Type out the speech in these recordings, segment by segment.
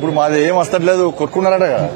ఇప్పుడు మాది ఏం వస్తట్లేదు కొట్టుకున్నారట కదా.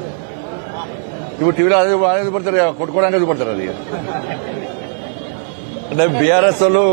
ఇప్పుడు టీవీలో అదే అదే పడతారు కదా, కొట్టుకోవడానికి అది పడతారు అది. అంటే బీఆర్ఎస్ వాళ్ళు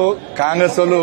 కాంగ్రెస్ వాళ్ళు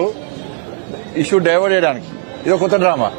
ఇష్యూ డైవర్ట్ చేయడానికి. ఇది కొత్త డ్రామా.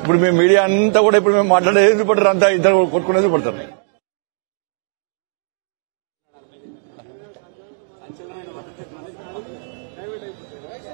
ఇప్పుడు మేము మీడియా అంతా కూడా ఇప్పుడు మేము మాట్లాడేది పడతారు అంతా ఇద్దరు కొట్టుకునేది పడతారు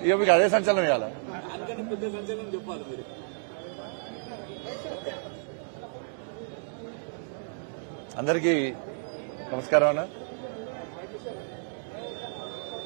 ఇక మీకు అదే సంచలనం ఇవ్వాలి అందరికీ నమస్కారం అన్న.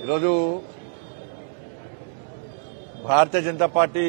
ఈరోజు భారతీయ జనతా పార్టీ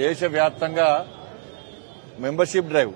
దేశవ్యాప్తంగా మెంబర్షిప్ డ్రైవ్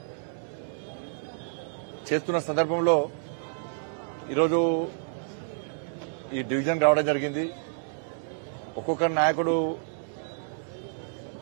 చేస్తున్న సందర్భంలో ఈరోజు ఈ డివిజన్ రావడం జరిగింది. ఒక్కొక్క నాయకుడు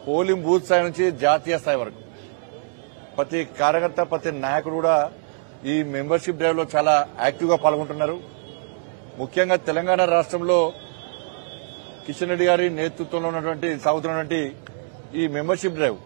పోలింగ్ బూత్ స్థాయి నుంచి జాతీయ స్థాయి వరకు. ప్రతి కార్యకర్త ప్రతి నాయకుడు కూడా ఈ మెంబర్షిప్ డ్రైవ్లో చాలా యాక్టివ్గా పాల్గొంటున్నారు. ముఖ్యంగా తెలంగాణ రాష్ట్రంలో కిషన్ రెడ్డి గారి నేతృత్వంలో ఉన్నటువంటి సాగుతున్నటువంటి ఈ మెంబర్షిప్ డ్రైవ్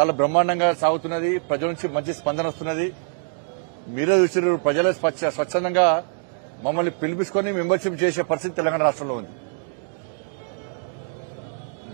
చాలా బ్రహ్మాండంగా సాగుతున్నది. ప్రజల నుంచి మంచి స్పందన వస్తున్నది. మీరే చూసారు ప్రజలే స్వచ్ఛ- స్వచ్ఛందంగా మమ్మల్ని పిలిపించుకొని మెంబర్షిప్ చేసే పరిస్థితి తెలంగాణ రాష్ట్రంలో ఉంది.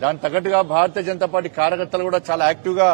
దాని తగ్గట్టుగా భారతీయ జనతా పార్టీ కార్యకర్తలు కూడా చాలా యాక్టివ్గా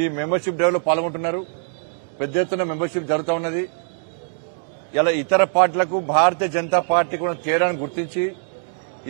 ఈ మెంబర్షిప్ డ్రైవ్లో పాల్గొంటున్నారు. పెద్ద ఎత్తున మెంబర్షిప్ జరుగుతూ ఉన్నది. ఇలా ఇతర పార్టీలకు భారతీయ జనతా పార్టీ కూడా తీరాన్ని గుర్తించి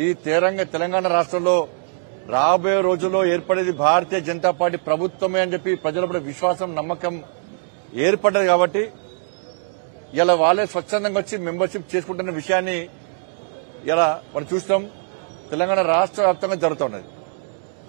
ఈ తీరంగా తెలంగాణ రాష్ట్రంలో రాబోయే రోజుల్లో ఏర్పడేది భారతీయ జనతా పార్టీ ప్రభుత్వమే అని చెప్పి ప్రజల విశ్వాసం నమ్మకం ఏర్పడ్డది కాబట్టి ఇలా వాళ్ళే స్వచ్ఛందంగా వచ్చి మెంబర్షిప్ చేసుకుంటున్న విషయాన్ని ఇలా మనం చూస్తాం. తెలంగాణ రాష్ట్ర వ్యాప్తంగా జరుగుతున్నది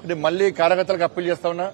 అంటే మళ్ళీ కార్యకర్తలకు అప్పీల్ చేస్తా ఉన్నా.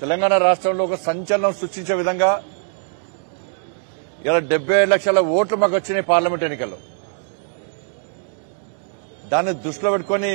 తెలంగాణ రాష్ట్రంలో ఒక సంచలనం సృష్టించే విధంగా ఇలా డెబ్బై లక్షల ఓట్లు మాకు వచ్చినాయి పార్లమెంట్ ఎన్నికల్లో. దాన్ని దృష్టిలో పెట్టుకొని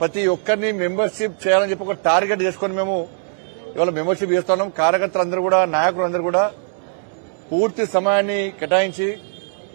ప్రతి ఒక్కరిని మెంబర్షిప్ చేయాలని చెప్పి ఒక టార్గెట్ చేసుకొని మేము ఇవాళ మెంబర్షిప్ చేస్తున్నాం కార్యకర్తలందరూ కూడా నాయకులందరూ కూడా పూర్తి సమయాన్ని కేటాయించి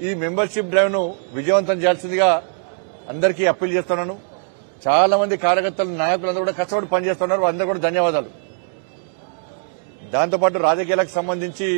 ఈ మెంబర్షిప్ డ్రైవ్ను విజయవంతం చేయాల్సిందిగా అందరికీ అప్పీల్ చేస్తున్నాను చాలా మంది కార్యకర్తలు నాయకులందరూ కూడా కష్టపడి పనిచేస్తున్నారు. అందరూ కూడా ధన్యవాదాలు. దాంతోపాటు రాజకీయాలకు సంబంధించి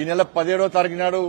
ఈ నెల పదిహేడవ తారీఖు నాడు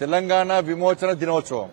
తెలంగాణ విమోచన దినోత్సవం.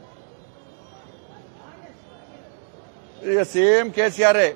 ఇక సేమ్ కేసీఆరే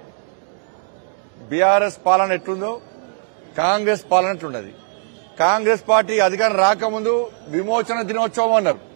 బీఆర్ఎస్ పాలన ఎట్లుందో కాంగ్రెస్ పాలన ఎట్లున్నది. కాంగ్రెస్ పార్టీ అధికారం రాకముందు విమోచన దినోత్సవం అన్నారు.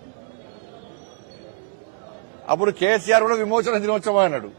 అప్పుడు కేసీఆర్ కూడా విమోచన దినోత్సవం అన్నాడు.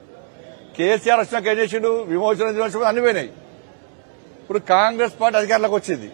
కేసీఆర్ వచ్చినాక ఏం చేసిండు? విమోచన దినోత్సవం అన్ని పోయినాయి. ఇప్పుడు కాంగ్రెస్ పార్టీ అధికారంలోకి వచ్చింది.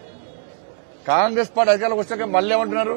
కాంగ్రెస్ పార్టీ అధికారంలోకి వచ్చాక మళ్ళీ ఏమంటున్నారు?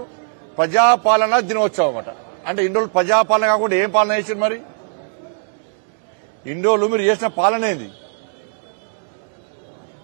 ప్రజాపాలన దినోత్సవం అనమాట అంటే ఇన్ని రోజులు ప్రజాపాలన కాకుండా ఏం పాలన చేసింది మరి? ఇన్ని రోజులు మీరు చేసిన పాలన ఏంది?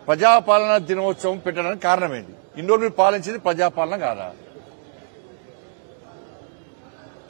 ప్రజాపాలన దినోత్సవం పెట్టడానికి కారణం ఏంటి ఇన్ని రోజులు మీరు పాలించింది ప్రజాపాలన కాదా?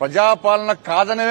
ప్రజాపాలన కాదనే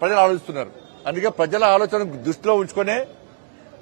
ప్రజలు ఆలోచిస్తున్నారు. అందుకే ప్రజల ఆలోచన దృష్టిలో ఉంచుకునే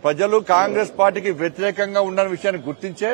ప్రజలు కాంగ్రెస్ పార్టీకి వ్యతిరేకంగా ఉన్న విషయాన్ని గుర్తించే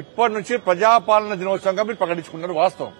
ఇప్పటి నుంచి ప్రజాపాలన దినోత్సవంగా మీరు ప్రకటించుకున్నారు వాస్తవం.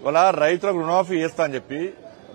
ఇవాళ రైతులకు రుణమాఫీ ఇస్తా అని చెప్పి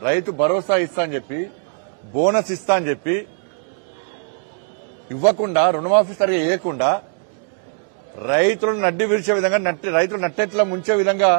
రైతు భరోసా ఇస్తా అని చెప్పి బోనస్ ఇస్తా అని చెప్పి ఇవ్వకుండా రుణమాఫీ సరిగా వేయకుండా రైతులను నడ్డి విరిచే విధంగా రైతులు నట్టెట్లా ముంచే విధంగా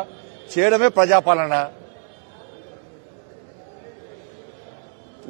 చేయడమే ప్రజాపాలన.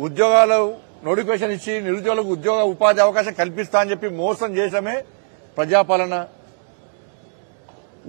ఉద్యోగాలు నోటిఫికేషన్ ఇచ్చి నిరుద్యోగులకు ఉద్యోగ ఉపాధి అవకాశం కల్పిస్తా అని చెప్పి మోసం చేయడమే ప్రజాపాలన.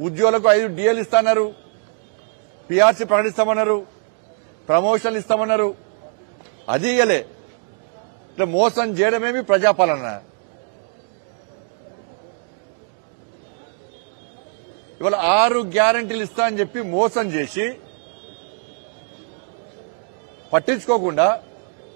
ఉద్యోగులకు ఐదు డిఎల్ ఇస్తామన్నారు పిఆర్సీ ప్రకటిస్తామన్నారు. ప్రమోషన్లు ఇస్తామన్నారు. అది ఇయ్యలే. ఇట్లా మోసం చేయడమేమి ప్రజాపాలన. ఇవాళ ఆరు గ్యారంటీలు ఇస్తా అని చెప్పి మోసం చేసి పట్టించుకోకుండా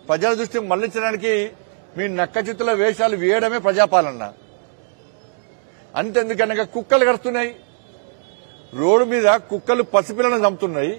ప్రజల దృష్టి మళ్ళించడానికి మీ నక్క చిత్తుల వేషాలు వేయడమే ప్రజాపాలన. అంతెందుకనగా కుక్కలు కడుతున్నాయి. రోడ్డు మీద కుక్కలు పసిపిల్లను చంపుతున్నాయి.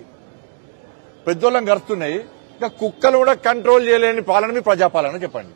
పెద్దోళ్ళని కడుతున్నాయి ఇంకా కుక్కలు కూడా కంట్రోల్ చేయలేని పాలన మీ ప్రజాపాలన చెప్పండి.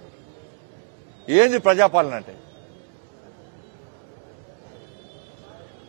ఏంది ప్రజాపాలన అంటే?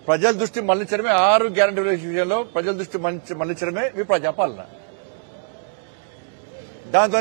ప్రజల దృష్టి మళ్ళించడమే ఆరు గ్యారంటీ విషయంలో ప్రజల దృష్టి మళ్ళించడమే మీ ప్రజాపాలన. దాంతో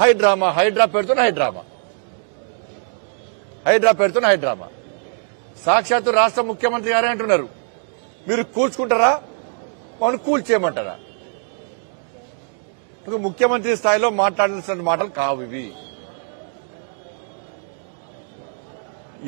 హైడ్రామా హైడ్రా పేరుతో హైడ్రామా హైడ్రా పేరుతో హైడ్రామా సాక్షాత్తు రాష్ట్ర ముఖ్యమంత్రి గారే అంటున్నారు. మీరు కూల్చుకుంటారా? మమ్మల్ని కూల్చేయమంటారా ముఖ్యమంత్రి స్థాయిలో మాట్లాడాల్సిన మాటలు కావు ఇవి.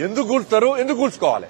ఎందుకు కూల్చుతారు? ఎందుకు కూల్చుకోవాలి?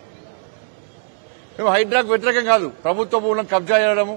మేము హైడ్రాకు వ్యతిరేకం కాదు. ప్రభుత్వ భూములను కబ్జా చేయడము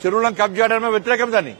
చెరువులను కబ్జా చేయడమే వ్యతిరేకం దాన్ని.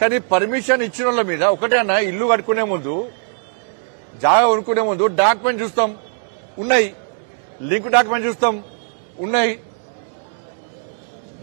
కానీ పర్మిషన్ ఇచ్చిన వాళ్ళ మీద ఒకటే అన్న ఇల్లు కట్టుకునే ముందు జాగా కొనుక్కునే ముందు డాక్యుమెంట్ చూస్తాం. ఉన్నాయి. లింక్ డాక్యుమెంట్ చూస్తాం. ఉన్నాయి.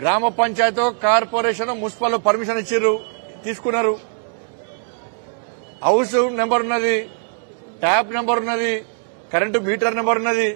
గ్రామ పంచాయతీ కార్పొరేషన్ మున్సిపల్ పర్మిషన్ ఇచ్చారు తీసుకున్నారు. హౌస్ నెంబర్ ఉన్నది ట్యాప్ నెంబర్ ఉన్నది కరెంటు మీటర్ నెంబర్ ఉన్నది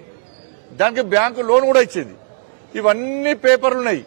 దానికి బ్యాంకు లోన్ కూడా ఇచ్చింది. ఇవన్నీ పేపర్లు ఉన్నాయి.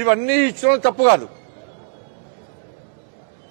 ఇవన్నీ ఇచ్చడం తప్పు కాదు.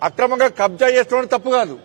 అక్రమంగా కబ్జా చేసుకోవడం తప్పు కాదు.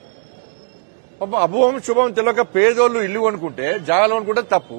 అభువం శుభం తెలియక పేదోళ్ళు ఇల్లు కొనుక్కుంటే జాగాలు కొనుక్కుంటే తప్పు.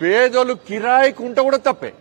పేదోళ్ళు కిరాయికి ఉంటే కూడా తప్పే.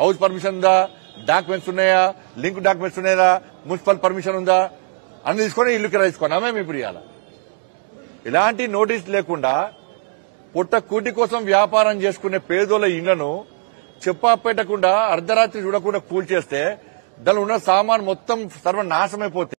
హౌస్ పర్మిషన్ ఉందా? డాక్యుమెంట్స్ ఉన్నాయా? లింక్ డాక్యుమెంట్స్ ఉన్నాయా? మున్సిపల్ పర్మిషన్ ఉందా? అన్ని తీసుకొని ఇల్లు కిరాయి తీసుకొని మేము ఇప్పుడు ఇవ్వాల ఇలాంటి నోటీస్ లేకుండా పుట్ట కూటి కోసం వ్యాపారం చేసుకునే పేదోళ్ళ ఇళ్ళను చెప్పా పెట్టకుండా అర్ధరాత్రి చూడకుండా కూల్చేస్తే దానిలో ఉన్న సామాన్ మొత్తం సర్వనాశమైపోతే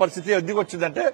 పరిస్థితి ఎందుకు వచ్చిందంటే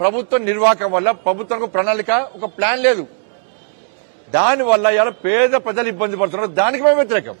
ప్రభుత్వం నిర్వాహకం వల్ల ప్రభుత్వానికి ప్రణాళిక ఒక ప్లాన్ లేదు. దానివల్ల ఇవాళ ఇలా పేద ప్రజలు ఇబ్బంది పడుతున్నారు. దానికి మేము వ్యతిరేకం.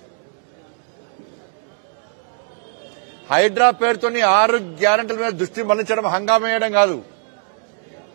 హైడ్రా పేరుతోని ఆరు గ్యారంటీల మీద దృష్టి మళ్ళించడం హంగామా వేయడం కాదు.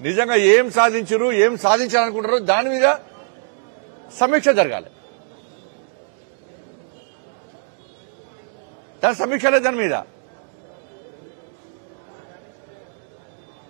నిజంగా ఏం సాధించరు ఏం సాధించాలనుకుంటారు దాని మీద సమీక్ష జరగాలి. దాని సమీక్ష లేదు దాని మీద.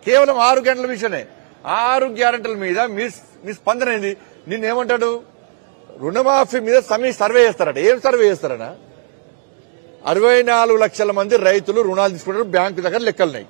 కేవలం ఆరు గంటల విషయమే. ఆరు గ్యారంటీల మీద మీ మీ స్పందన ఏంది? నిన్నేమంటాడు? రుణమాఫీ మీద సమీ సర్వే చేస్తారట. ఏం సర్వే చేస్తారనా అరవై నాలుగు లక్షల మంది రైతులు రుణాలు తీసుకుంటారు బ్యాంకు దగ్గర లెక్కలున్నాయి.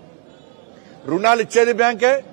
రుణాలు ఇచ్చేది బ్యాంకే.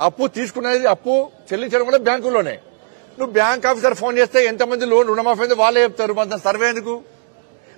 అప్పు తీసుకునేది అప్పు చెల్లించడం కూడా బ్యాంకులోనే నువ్వు బ్యాంక్ ఆఫీసర్ ఫోన్ చేస్తే ఎంతమంది లోన్ రుణమాఫీ అయింది వాళ్ళే చెప్తారు. మన సర్వే ఎందుకు?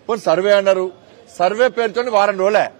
పోనీ సర్వే అన్నారు. సర్వే పేరుతో వారం రోజులే.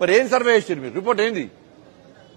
మరి ఏం సర్వే చేసారు మీరు? రిపోర్ట్ ఏంది?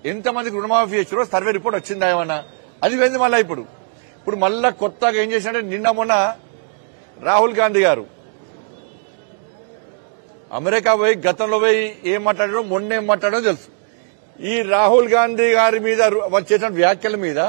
ఎంతమందికి రుణమాఫీ చేసారో సర్వే రిపోర్ట్ వచ్చిందా ఏమన్నా? అది పోయింది మళ్ళా ఇప్పుడు. ఇప్పుడు మళ్ళా కొత్తగా ఏం చేసినట్టే నిన్న మొన్న రాహుల్ గాంధీ గారు. అమెరికా పోయి గతంలో పోయి ఏం మాట్లాడాడో మొన్న ఏం మాట్లాడో తెలుసు. ఈ రాహుల్ గాంధీ గారి మీద చేసిన వ్యాఖ్యల మీద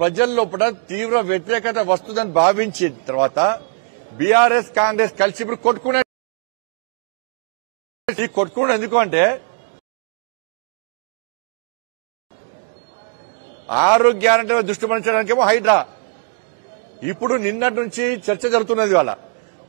ప్రజల లోపల తీవ్ర వ్యతిరేకత వస్తుందని భావించిన తర్వాత బీఆర్ఎస్ కాంగ్రెస్ కలిసి ఇప్పుడు కొట్టుకునే కొట్టుకున్నాడు ఎందుకు అంటే ఆరోగ్య గ్యారంటీ దృష్టి మరించడానికేమో హైడ్రా. ఇప్పుడు నిన్నటి నుంచి చర్చ జరుగుతున్నది వాళ్ళ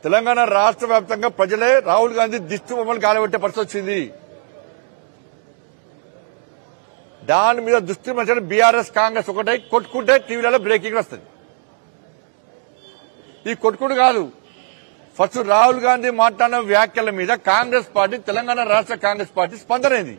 తెలంగాణ రాష్ట్ర వ్యాప్తంగా ప్రజలే రాహుల్ గాంధీ దిష్టి బొమ్మలు కాలబెట్టే పరిస్థితి వచ్చింది. దాని మీద దృష్టి మరించడం బీఆర్ఎస్ కాంగ్రెస్ ఒకటే కొట్టుకుంటే టీవీలలో బ్రేకింగ్ వస్తుంది. ఈ కొట్టుకుడు కాదు. ఫస్ట్ రాహుల్ గాంధీ మాట్లాడిన వ్యాఖ్యల మీద కాంగ్రెస్ పార్టీ తెలంగాణ రాష్ట్ర కాంగ్రెస్ పార్టీ స్పందనైంది.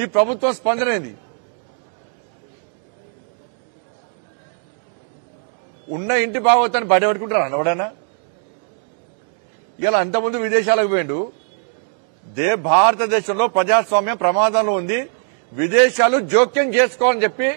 ఈ ప్రభుత్వం స్పందనైంది. ఉన్న ఇంటి భాగవతాన్ని బయట పెట్టుకుంటారు అన్నవాడనా ఇలా అంతకుముందు విదేశాలకు పోయిండు. దే భారతదేశంలో ప్రజాస్వామ్యం ప్రమాదంలో ఉంది. విదేశాలు జోక్యం చేసుకోవాలని చెప్పి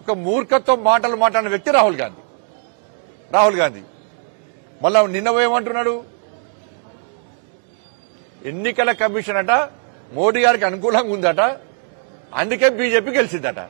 ఒక మూర్ఖత్వం మాటలు మాట్లాడిన వ్యక్తి రాహుల్ గాంధీ. రాహుల్ గాంధీ. మళ్ళా నిన్న ఏమంటున్నాడు ఎన్నికల కమిషన్ అట మోడీ గారికి అనుకూలంగా ఉందట అందుకే బీజేపీ గెలిచిందట.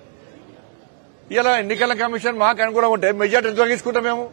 ఇలా ఎన్నికల కమిషన్ మాకు అనుకూలంగా ఉంటే మెజార్టీ ఎంత తీసుకుంటాం మేము?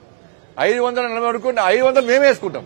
ఐదు వందల నలభై అనుకుంటే ఐదు వందలు మేమే వేసుకుంటాం.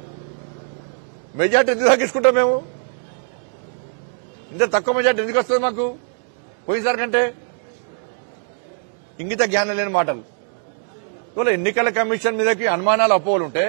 మెజార్టీ ఎందుకు తగ్గించుకుంటాం మేము? ఇంత తక్కువ మెజార్టీ ఎందుకు వస్తుంది మాకు? పోయినసారి కంటే ఇంగిత జ్ఞానం లేని మాటలు. ఇవాళ ఎన్నికల కమిషన్ మీదకి అనుమానాలు అపోహలు ఉంటే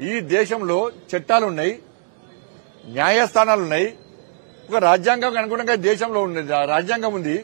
ఈ దేశంలో చట్టాలు ఉన్నాయి న్యాయస్థానాలు ఉన్నాయి. ఒక రాజ్యాంగం అనుగుణంగా దేశంలో ఉంది ఆ రాజ్యాంగం ఉంది.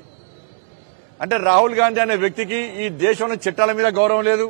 అంటే రాహుల్ గాంధీ అనే వ్యక్తికి ఈ దేశంలో చట్టాల మీద గౌరవం లేదు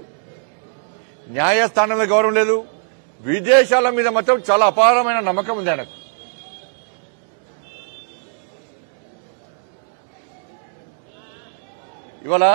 న్యాయస్థానం మీద గౌరవం లేదు విదేశాల మీద మాత్రం చాలా అపారమైన నమ్మకం ఉంది ఆయనకు. ఇవాళ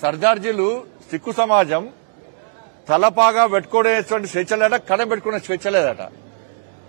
సర్దార్జీలు సిక్కు సమాజం తలపాగా పెట్టుకునేటువంటి స్వేచ్ఛ లేట కడం పెట్టుకునే స్వేచ్ఛ లేదట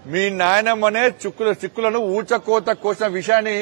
మీ నాయనమ్మనే చిక్కుల సిక్కులను ఊచకోత కోసిన విషయాన్ని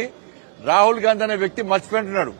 రాహుల్ గాంధీ అనే వ్యక్తి మర్చిపోయింటున్నాడు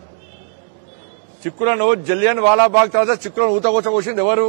చిక్కులను జలియన్ వాలాబాగ్ తర్వాత చిక్కులను ఊతకోత కోసింది ఎవరు?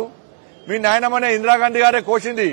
మీ నాయనమ్మనే ఇందిరాగాంధీ గారే కోసింది.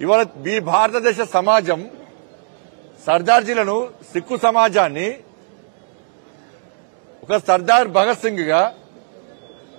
ఇవాళ మీ భారతదేశ సమాజం సర్దార్జీలను సిక్కు సమాజాన్ని ఒక సర్దార్ భగత్ సింగ్గా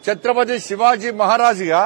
ఛత్రపతి శివాజీ మహారాజుగా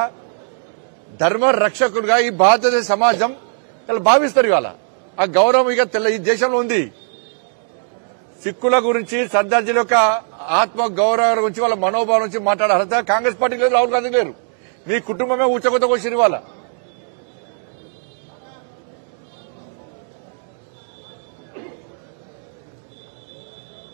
ధర్మ రక్షకుడుగా ఈ భారతదేశ సమాజం ఇలా భావిస్తారు ఇవాళ. ఆ గౌరవం ఇక తెల్ల ఈ దేశంలో ఉంది. సిక్కుల గురించి సర్దార్జీల యొక్క ఆత్మ గౌరవం గురించి వాళ్ళ మనోభావం నుంచి మాట్లాడే అర్హత కాంగ్రెస్ పార్టీ లేదు రాహుల్ గాంధీ లేరు. మీ కుటుంబమే ఉచ్చకొత్త వచ్చింది ఇవాళ.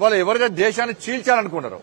వాళ్ళు ఎవరైతే దేశాన్ని చీల్చాలనుకున్నారో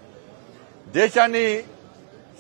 దేశాన్ని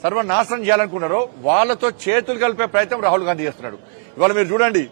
సర్వనాశనం చేయాలనుకున్నారో వాళ్ళతో చేతులు కలిపే ప్రయత్నం రాహుల్ గాంధీ చేస్తున్నాడు. ఇవాళ మీరు చూడండి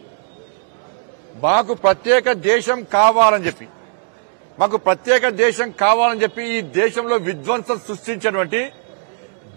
మాకు ప్రత్యేక దేశం కావాలని చెప్పి మాకు ప్రత్యేక దేశం కావాలని చెప్పి ఈ దేశంలో విధ్వంసం సృష్టించినటువంటి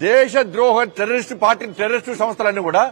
దేశద్రోహ టెర్రరిస్ట్ పార్టీ టెర్రరిస్టు సంస్థలన్నీ కూడా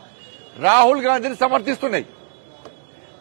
రాహుల్ గాంధీని సమర్థిస్తున్నాయి.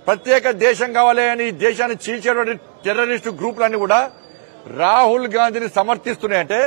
ప్రత్యేక దేశం కావాలి అని ఈ దేశాన్ని చీల్చేటువంటి టెర్రరిస్టు గ్రూపులన్నీ కూడా రాహుల్ గాంధీని సమర్థిస్తున్నాయంటే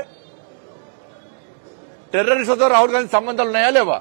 టెర్రరిస్టులతో రాహుల్ గాంధీ సంబంధాలు ఉన్నాయా లేవా?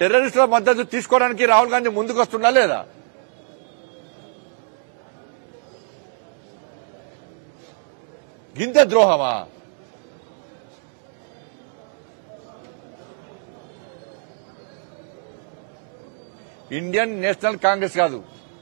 టెర్రరిస్టుల మద్దతు తీసుకోవడానికి రాహుల్ గాంధీ ముందుకు వస్తున్నా లేదా? ఇంత ద్రోహమా ఇండియన్ నేషనల్ కాంగ్రెస్ కాదు.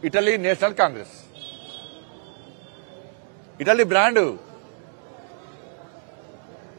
Italy National Congress Italy brand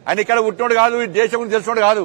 ఆయన ఇక్కడ పుట్టినోడు కాదు ఈ దేశం గురించి తెలిసినోడు కాదు.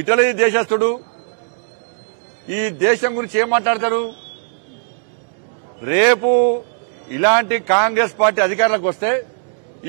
ఇటలీ దేశస్థుడు. ఈ దేశం గురించి ఏం మాట్లాడతారు? రేపు ఇలాంటి కాంగ్రెస్ పార్టీ అధికారంలోకి వస్తే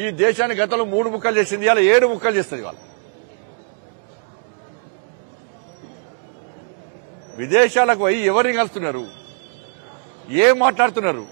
ఈ దేశాన్ని గతంలో మూడు ముక్కలు చేసింది ఇవాళ ఏడు ముక్కలు చేస్తుంది ఇవాళ. విదేశాలకు పోయి ఎవరిని కలుస్తున్నారు? ఏం మాట్లాడుతున్నారు?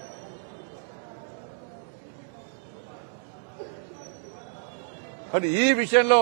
మరి ఈ విషయంలో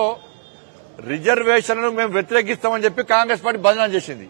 రిజర్వేషన్లను మేము వ్యతిరేకిస్తామని చెప్పి కాంగ్రెస్ పార్టీ బంధనం చేసింది.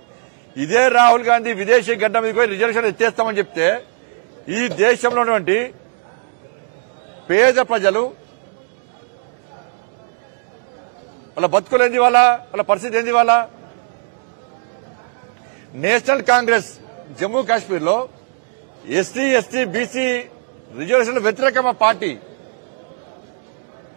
ఇదే రాహుల్ గాంధీ విదేశీ గడ్డ మీద పోయి రిజర్వేషన్ ఎత్తేస్తామని చెప్తే ఈ దేశంలో ఉన్నటువంటి పేద ప్రజలు వాళ్ళ బతుకులు ఏంది వాళ్ళ వాళ్ళ పరిస్థితి ఏంది వాళ్ళ నేషనల్ కాంగ్రెస్ జమ్మూ కాశ్మీర్లో ఎస్టీ ఎస్టీ బీసీ రిజర్వేషన్ వ్యతిరేకమ పార్టీ.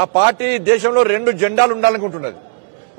ఆ పార్టీ దేశంలో రెండు జెండాలు ఉండాలనుకుంటున్నది.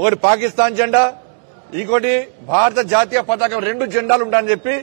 ఒకటి పాకిస్తాన్ జెండా ఇంకోటి భారత జాతీయ పతాకం రెండు జెండాలు ఉండాలని చెప్పి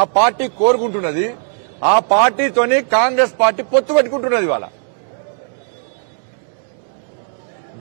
ఆ పార్టీ కోరుకుంటున్నది. ఆ పార్టీతోని కాంగ్రెస్ పార్టీ పొత్తు పెట్టుకుంటున్నది ఇవాళ.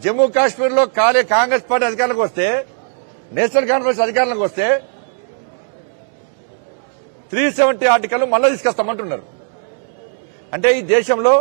జమ్మూ కాశ్మీర్లో కాలే కాంగ్రెస్ పార్టీ అధికారంలోకి వస్తే నేషనల్ కాన్ఫరెన్స్ అధికారంలోకి వస్తే త్రీ సెవెంటీ ఆర్టికల్ మళ్ళీ తీసుకొస్తామంటున్నారు. అంటే ఈ దేశంలో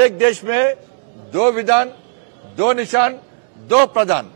ఏక్ దేశ్ మే దో విధాన్ దో నిషాన్ దో ప్రధాన్.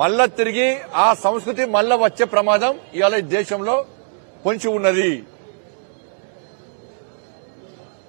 మళ్ళా తిరిగి ఆ సంస్కృతి మళ్ళా వచ్చే ప్రమాదం ఇవాళ ఈ దేశంలో పొంచి ఉన్నది.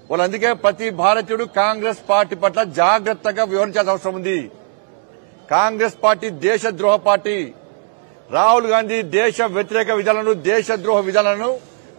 వాళ్ళు అందుకే ప్రతి భారతీయుడు కాంగ్రెస్ పార్టీ పట్ల జాగ్రత్తగా వివరించాల్సిన అవసరం ఉంది. కాంగ్రెస్ పార్టీ దేశద్రోహ పార్టీ. రాహుల్ గాంధీ దేశ వ్యతిరేక విధానాలను దేశద్రోహ విధానాలను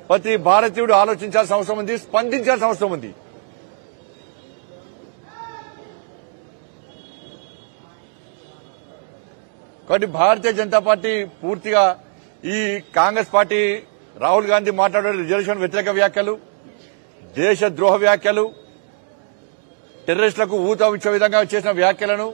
ప్రతి భారతీయుడు ఆలోచించాల్సిన అవసరం ఉంది స్పందించాల్సిన అవసరం ఉంది. కాబట్టి భారతీయ జనతా పార్టీ పూర్తిగా ఈ కాంగ్రెస్ పార్టీ రాహుల్ గాంధీ మాట్లాడే రిజర్వేషన్ వ్యతిరేక వ్యాఖ్యలు దేశ ద్రోహ వ్యాఖ్యలు టెర్రరిస్టులకు ఊత ఇచ్చే విధంగా చేసిన వ్యాఖ్యలను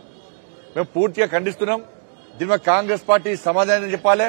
మేము పూర్తిగా ఖండిస్తున్నాం. దీని కాంగ్రెస్ పార్టీ సమాధానం చెప్పాలి.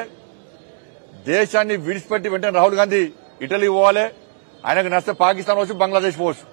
దేశాన్ని విడిచిపెట్టి వెంటనే రాహుల్ గాంధీ ఇటలీ పోవాలి. ఆయనకు నష్టం పాకిస్తాన్ పోవచ్చు బంగ్లాదేశ్ పోవచ్చు.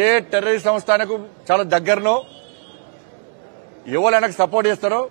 ఏ టెర్రరిస్ట్ సంస్థ ఆయనకు చాలా దగ్గరనో ఎవరు ఆయనకు సపోర్ట్ చేస్తారో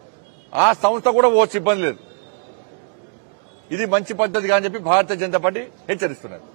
ఆ సంస్థ కూడా పోవచ్చు ఇబ్బంది లేదు. ఇది మంచి పద్ధతి కాని చెప్పి భారతీయ జనతా పార్టీ హెచ్చరిస్తున్నారు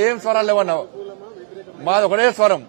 ఏం స్వరాలు లేవన్నా? మాది ఒకటే స్వరం.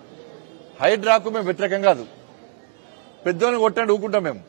హైడ్రాకు మేము వ్యతిరేకం కాదు. పెద్దోని కొట్టండి ఊకుంటాం మేము.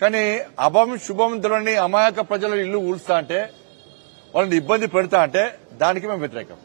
కానీ అభం శుభం తెలియని అమాయక ప్రజల ఇల్లు ఊడుస్తా అంటే వాళ్ళని ఇబ్బంది పెడతా అంటే దానికి మేము వ్యతిరేకం.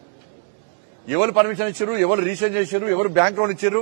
ఎవరు పర్మిషన్ ఇచ్చారు ఎవరు రీసెంట్ చేశారు ఎవరు బ్యాంక్ లోన్ ఇచ్చారు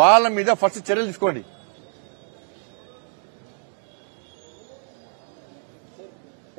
వాళ్ళ మీద ఫస్ట్ చర్యలు తీసుకోండి.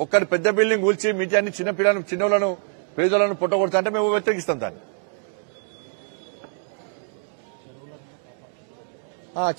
ఒక్కడు పెద్ద బిల్డింగ్ కూల్చి మిగతా చిన్న పిల్లలను చిన్నోళ్ళను పేదలను పుట్టగొడతా అంటే మేము వ్యతిరేకిస్తాం దాన్ని.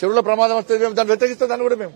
చెరువుల ప్రమాదం వస్తే మేము దాన్ని వ్యతిరేకిస్తాం దాన్ని కూడా మేము.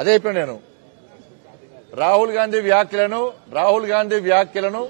అదే చెప్పాను నేను. రాహుల్ గాంధీ వ్యాఖ్యలను రాహుల్ గాంధీ వ్యాఖ్యలను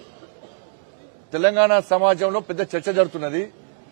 తెలంగాణ సమాజంలో పెద్ద చర్చ జరుగుతున్నది.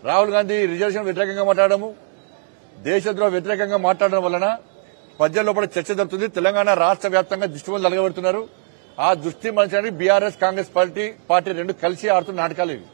రాహుల్ గాంధీ రిజర్వేషన్ వ్యతిరేకంగా మాట్లాడము దేశద్రోహ వ్యతిరేకంగా మాట్లాడడం వలన ప్రజల్లో కూడా చర్చ జరుగుతుంది. తెలంగాణ రాష్ట్ర వ్యాప్తంగా దృష్టి వల్ల నలగబెడుతున్నారు ఆ దృష్టి మలచడానికి బీఆర్ఎస్ కాంగ్రెస్ పార్టీ పార్టీ రెండు కలిసి ఆడుతున్న నాటకాలు ఇవి.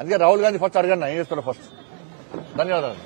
అందుకే రాహుల్ గాంధీ ఫస్ట్ అడగండి ఏం చేస్తారో ఫస్ట్. ధన్యవాదాలు.